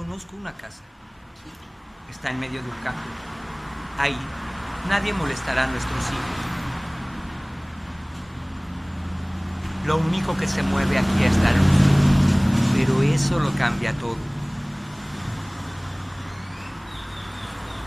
Conozco una casa. Está en medio de un campo. Ahí nadie molestará a nuestros hijos. Lo único que se mueve aquí es la luz. Pero eso lo cambia todo.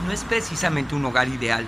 No es precisamente un hogar ideal.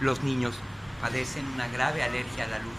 Los niños padecen una grave alergia a la luz.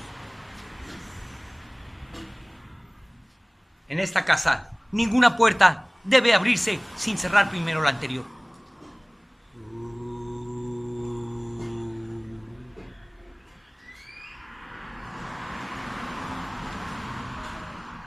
En esta casa, ninguna puerta debe abrirse sin cerrar primero la anterior.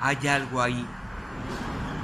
Hay algo ahí.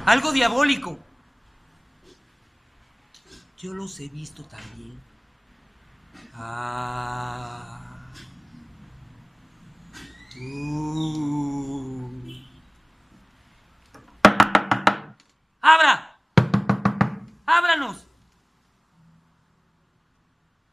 Algo diabólico. Yo los he visto también. Ah. ¡Abra! ¡Ábranos!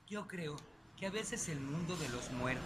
Yo creo que a veces el mundo de los muertos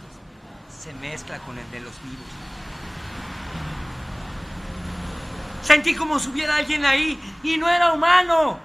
se mezcla con el de los vivos. Sentí como si hubiera alguien ahí y no era humano.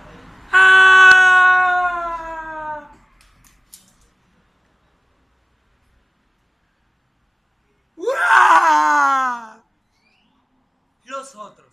¡Ah! ¡Uah! Los otros.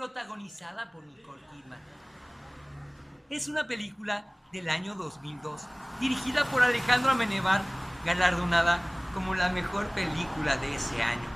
Protagonizada por Nicole Kidman. Es una película del año 2002, dirigida por Alejandro Amenebar, galardonada como la mejor película de ese año.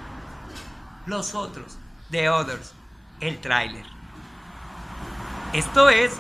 Los otros, The Others, el tráiler. Esto es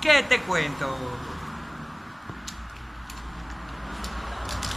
¿Qué te cuento?